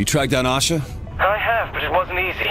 You tracked down Asha? I have, but it wasn't easy.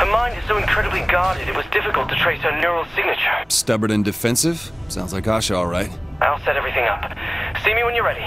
Her mind is so incredibly guarded, it was difficult to trace her neural signature. Stubborn and defensive? Sounds like Asha, all right. I'll set everything up. See me when you're ready.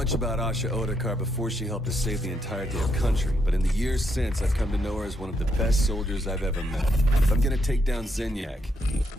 Much about Asha Odekar before she helped us save the entire of the country, but in the years since, I've come to know her as one of the best soldiers I've ever met. If I'm gonna take down Zinyak,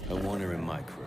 I want her in my crew.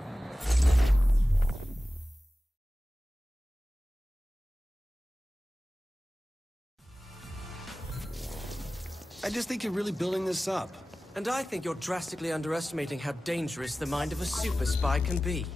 I just think you're really building this up. And I think you're drastically underestimating how dangerous the mind of a super spy can be.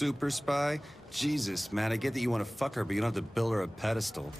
Super spy? Jesus, man, I get that you want to fuck her, but you don't have to build her a pedestal.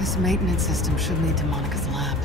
This maintenance system should lead to Monica's lab.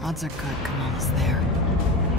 Odds are good Kamala's there.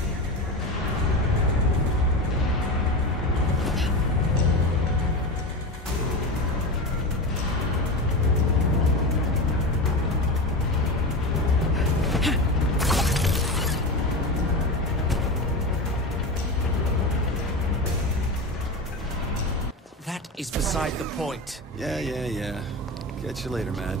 Catch you later, man.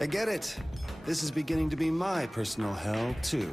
I get it. This is beginning to be my personal hell, too.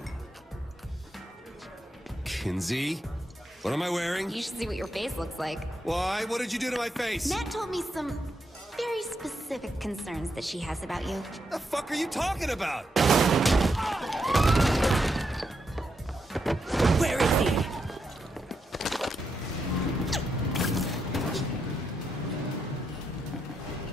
Kinzie? What am I wearing? You should see what your face looks like. Why? What did you do to my face? Matt told me some very specific concerns that she has about you. The fuck are you talking about?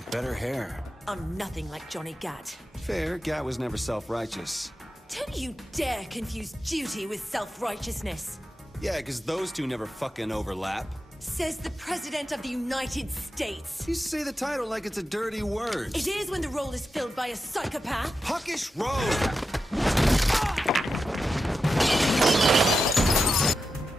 With better hair. I'm nothing like Johnny Gat. Fair, Gat was never self-righteous. Don't you dare confuse duty with self-righteousness. Yeah, because those two never fucking overlap. Says the President of the United States. You say the title like it's a dirty word. It is when the role is filled by a psychopath. Puckish Road!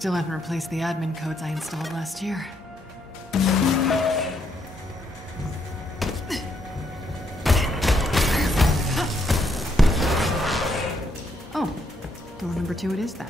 Still haven't replaced the admin codes I installed last year. Oh, door number two it is then.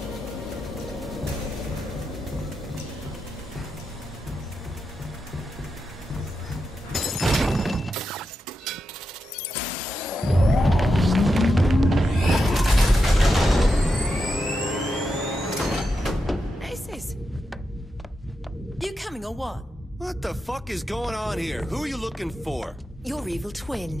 101. What the fuck is going on here? Who are you looking for? Your evil twin.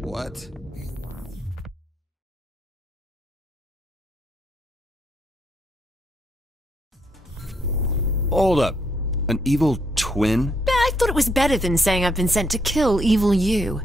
What? Hold up. An evil twin? I thought it was better than saying I've been sent to kill evil you.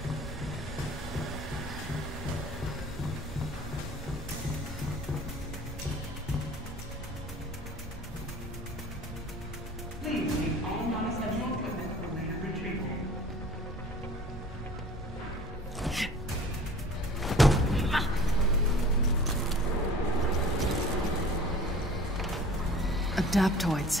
Adaptoids.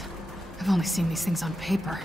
I've only seen these things on paper.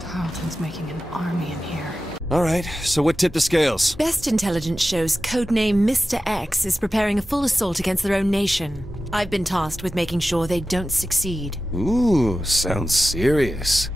Tarleton's making an army in here. All right, so what tipped the scales? Best intelligence shows codename Mr. X is preparing a full assault against their own nation. I've been tasked with making sure they don't succeed. Ooh, sounds serious.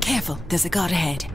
Careful, there's a guard ahead.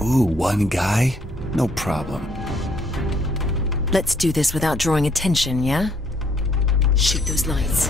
Ooh, one guy? No problem. Let's do this without drawing attention, yeah? Shoot those lights.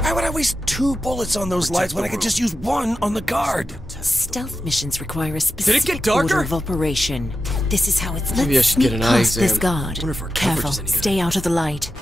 Why would I waste two bullets on those lights when I could just use one on the guard? Stealth missions require a specific Did it get darker? order of operation. This is how it's. Maybe I Let's should get an eye past this exam. guard. Wonder if our Careful, is any good. stay out of the light.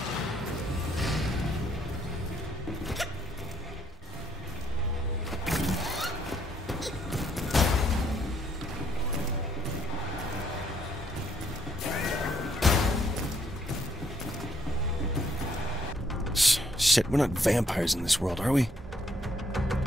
We're not vampires in this world, are we?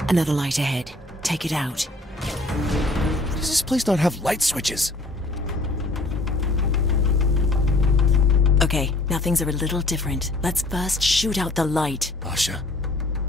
Another light ahead. Take it out. Does this place not have light switches? Okay, now things are a little different. Let's first shoot out the light, Asha,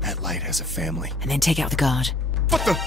that light has a family. and then take out the guard. What the?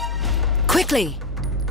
Quickly!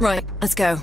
Right, let's go.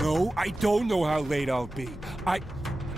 No, I don't know how late I'll be. I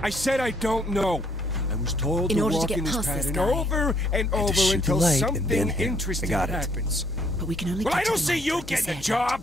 I said I don't know. I was told In to order to walk get in this past this pattern guy. over and over shoot the until light and then something him. I interesting got it. happens. But we can only Well, get I don't see you with this getting a job.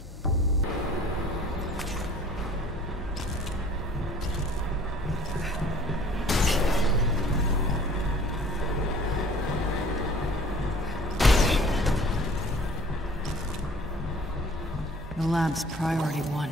The lab's priority one.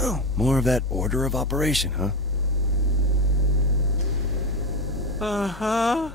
Oh, more of that order of operation, huh? Uh-huh.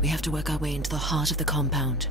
We have to work our way into the heart of the compound.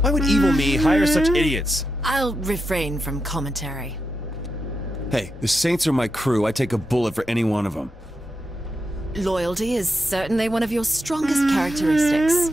Why would evil me hire such idiots? I'll refrain from commentary. Hey, the Saints are my crew. I take a bullet for any one of them. Loyalty is certainly one of your strongest characteristics.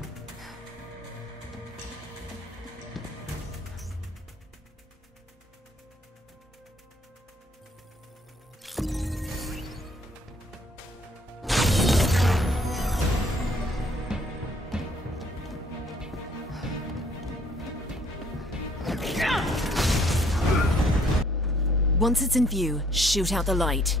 Once it's in view, shoot out the light.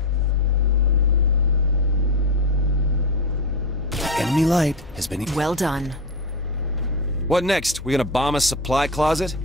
Enemy light has been. Well done. What next? We gonna bomb a supply closet?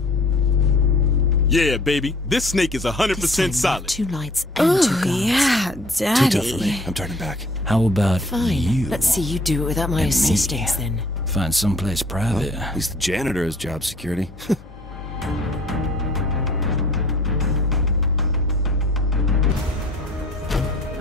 Yeah, baby. This snake is 100% This time, solid. Two lights and oh, two guards. yeah, Too tough for me. I'm turning back. How about Fine. you? Let's see you do it without my assistance then. Find someplace private. At least the janitor has job security.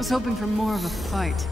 was hoping for more of a fight.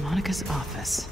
Monica's office.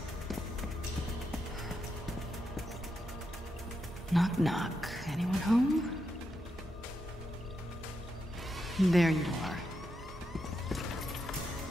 Knock, knock. Anyone home? There you are.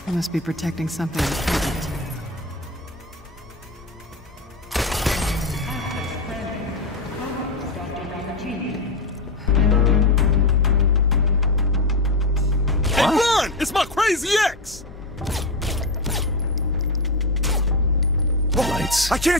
You must be protecting something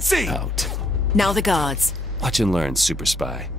can't see. out. Now the guards. Watch and learn, super spy.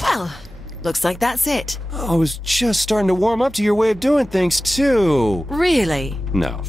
Well, looks like that's it. I was just starting to warm up to your way of doing things, too. Really? No.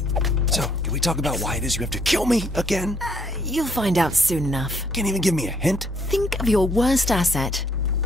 So, can we talk about why it is you have to kill me again? Uh, you'll find out soon enough. Can't even give me a hint. Think of your worst asset,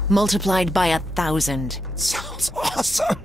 multiplied by a thousand. Sounds awesome.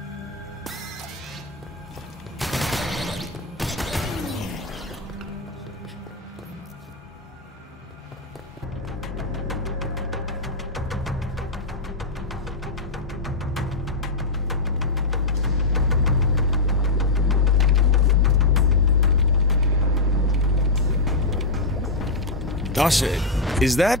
Asha, is that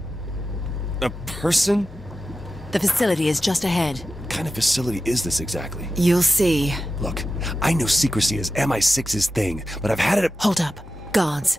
a person? The facility is just ahead. What kind of facility is this exactly? You'll see. Look, I know secrecy is MI6's thing, but I've had it. Hold up. Guards.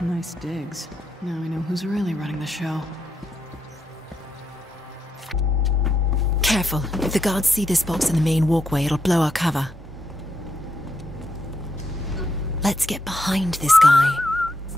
Nice digs. Now I know who's really running the show. Careful. If the guards see this box in the main walkway, it'll blow our cover. Let's get behind this guy.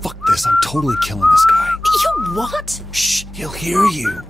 Fuck this, I'm totally killing this guy. You what? Shh, he'll hear you.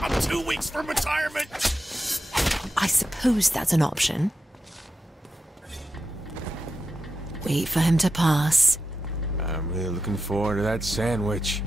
I'm two weeks from retirement. I suppose that's an option. Wait for him to pass. I'm really looking forward to that sandwich.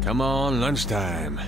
Come on, lunchtime.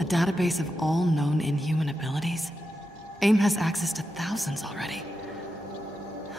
A database of all known inhuman abilities? AIM has access to thousands already.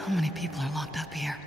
How many people are locked up here?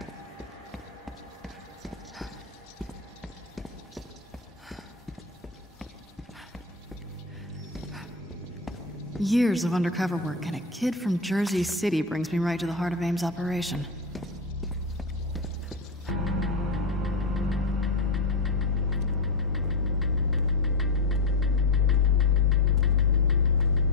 Years of undercover work, and a kid from Jersey City brings me right to the heart of AIM's operation.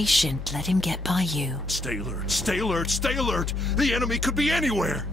Patient. Let him get by you. Stay alert, stay alert, stay alert! The enemy could be anywhere!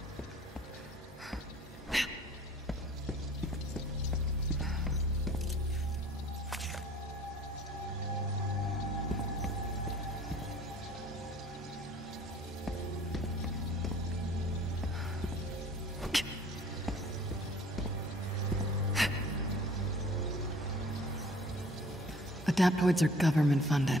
Adaptoids are government funded.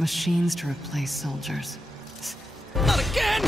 Machines to replace soldiers. Not again!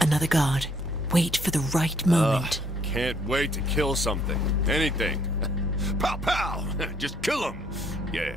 Another guard. Wait for the right moment. Can't wait to kill something. Anything. pow pow! Just kill him! Yeah.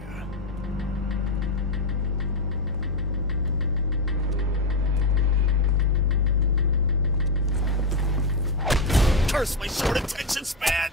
Curse my short attention span!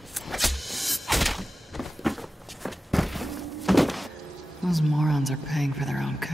Those morons are paying for their own coup.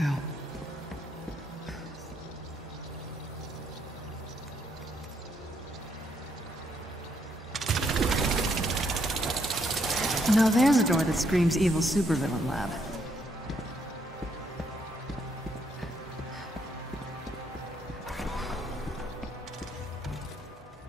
Now there's a door that screams evil supervillain lab.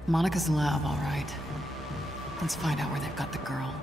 Monica's lab, all right. Let's find out where they've got the girl.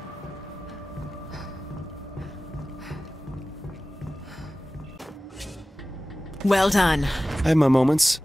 Well done. I have my moments.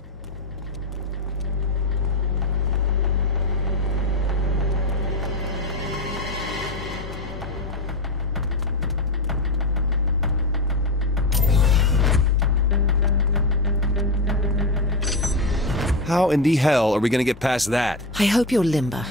How in the hell are we gonna get past that? I hope you're limber.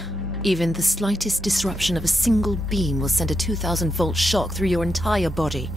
Even the slightest disruption of a single beam will send a 2000 volt shock through your entire body.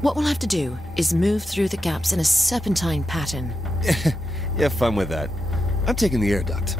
What we'll have to do is move through the gaps in a serpentine pattern. You have fun with that. I'm taking the air duct.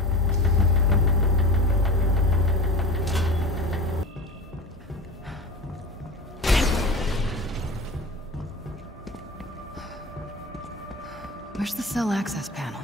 Where's the cell access panel?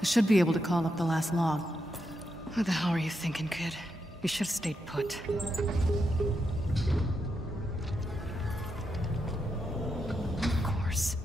I should be able to call up the last log. What the hell are you thinking, kid? You should have stayed put. Of course.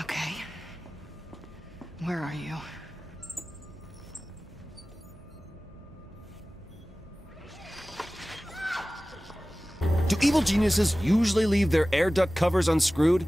Okay. Where are you? Do evil geniuses usually leave their air duct covers unscrewed?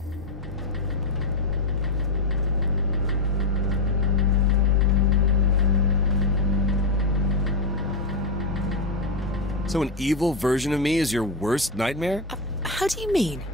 So an evil version of me is your worst nightmare? How do you mean?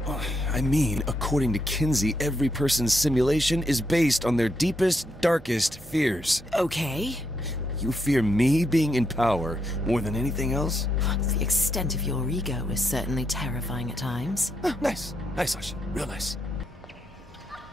I mean, according to Kinzie, every person's simulation is based on their deepest, darkest fears. Okay. You fear me being in power more than anything else? The extent of your ego is certainly terrifying at times. Ah, nice. Nice, Sasha. Real nice.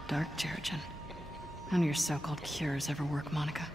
Dark Terrigen. None of your so-called cures ever work, Monica.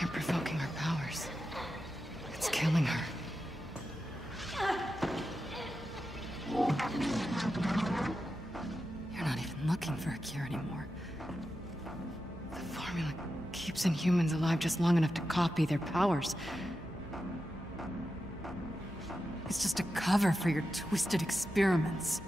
You're provoking her powers. It's killing her. You're not even looking for a cure anymore. The formula keeps inhumans alive just long enough to copy their powers. It's just a cover for your twisted experiments.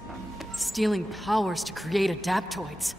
Stealing powers to create adaptoids.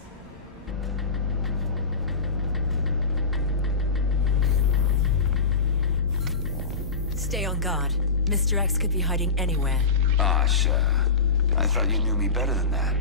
Stay on guard. Mr. X could be hiding anywhere. Ah, Asha, I thought you knew me better than that.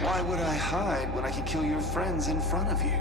Why would I hide when I can kill your friends in front of you?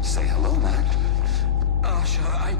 Say hello, Matt. Asha, ah, I...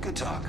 Good talk.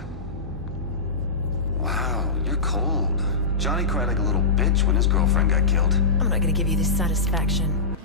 Wow, you're cold. Johnny cried like a little bitch when his girlfriend got killed. I'm not gonna give you this satisfaction.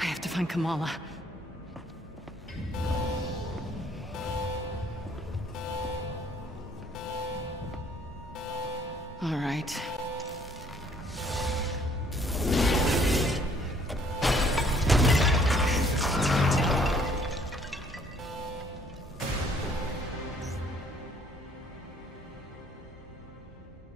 I have to find Kamala. All right.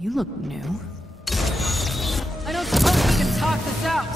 You look new. I don't suppose we can talk this out.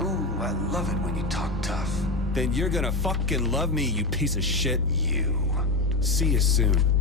Ooh, I love it when you talk tough. Then you're gonna fucking love me, you piece of shit. You. See you soon.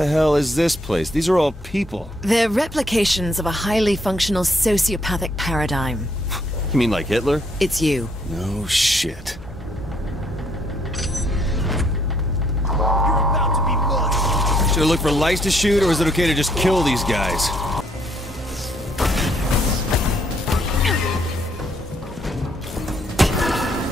The hell is this place? These are all people. They're replications of a highly functional sociopathic paradigm. You mean like Hitler? It's you. No shit. Should I look for lights to shoot, or is it okay to just kill these guys?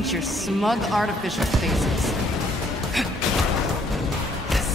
Punch your smug artificial faces.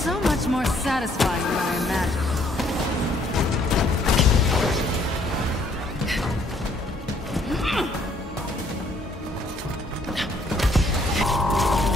So much more satisfying than I imagined.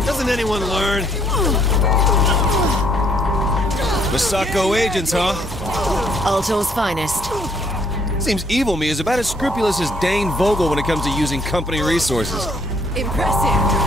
Doesn't anyone learn? Masako agents, huh? Ultor's finest. Seems Evil Me is about as scrupulous as Dane Vogel when it comes to using company resources. Impressive.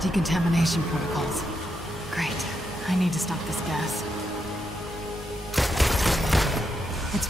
Decontamination protocols. Great. I need to stop this gas.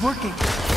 It's working.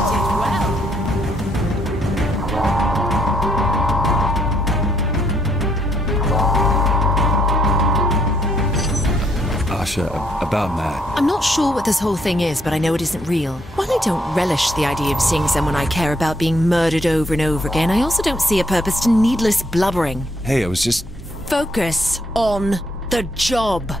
Sure what this whole thing is, but I know it isn't real. While I don't relish the idea of seeing someone I care about being murdered over and over again, I also don't see a purpose to needless blubbering. Hey, I was just. Focus on the job. Got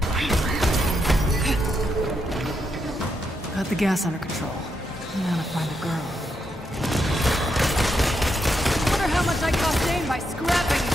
the gas under control. Now to find a girl. Wonder how much I cost Dane by scrapping it.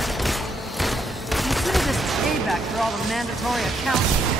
Consider this payback for all the mandatory accounts.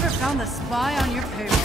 Never found the spy on your payroll.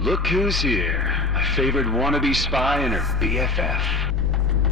Look who's here. My favorite wannabe spy and her BFF.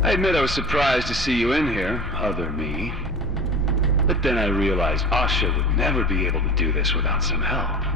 I admit I was surprised to see you in here, other me. But then I realized Asha would never be able to do this without some help.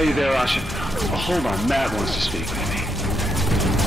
Are you there, Asha? Oh, hold on, Matt wants to speak with me.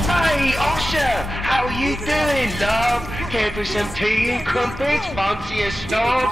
Hey, Osha! How you doing, love? Here for some tea and crumpets? Fancy a snob?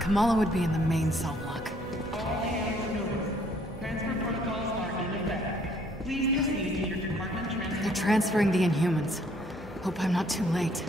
Kamala would be in the main cell block. Transferring the Inhumans. Hope I'm not too late.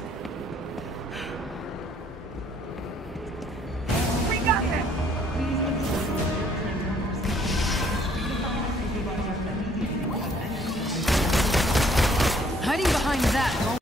Hiding behind that won't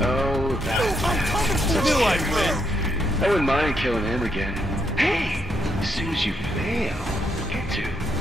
Oh, that. Knew I'd win. I wouldn't mind killing him again. Hey, as soon as you fail, get to.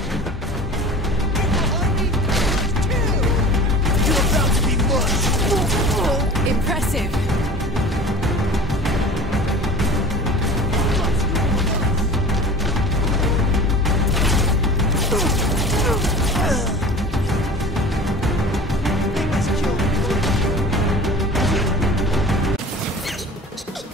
Mushed.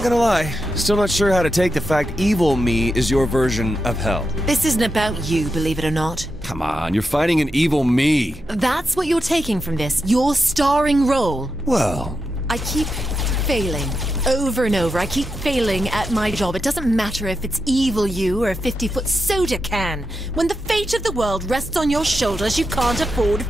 Not gonna lie. Still not sure how to take the fact evil me is your version of hell. This isn't about you, believe it or not. Come on, you're fighting an evil me. That's what you're taking from this, your starring role. Well, I keep failing. Over and over, I keep failing at my job. It doesn't matter if it's evil you or a 50 foot soda can. When the fate of the world rests on your shoulders, you can't afford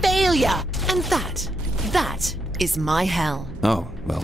failure. And that, that is my hell. oh, well.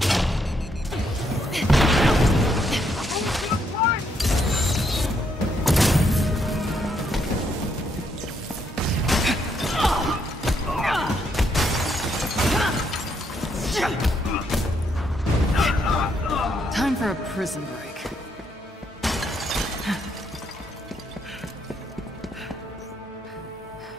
Prison break.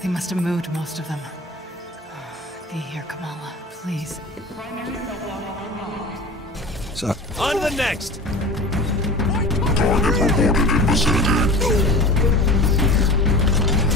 They must have moved most of them. Be here, Kamala, please. So, On to the next!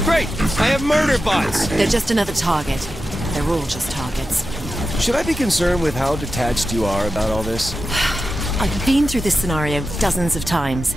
great! I have murder bots! They're just another target. They're all just targets. Should I be concerned with how detached you are about all this? I've been through this scenario dozens of times.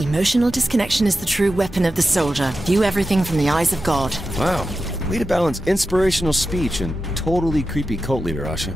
Emotional disconnection is the true weapon of the soldier. View everything from the eyes of God. Wow. Way to balance inspirational speech and totally creepy cult leader, Asha.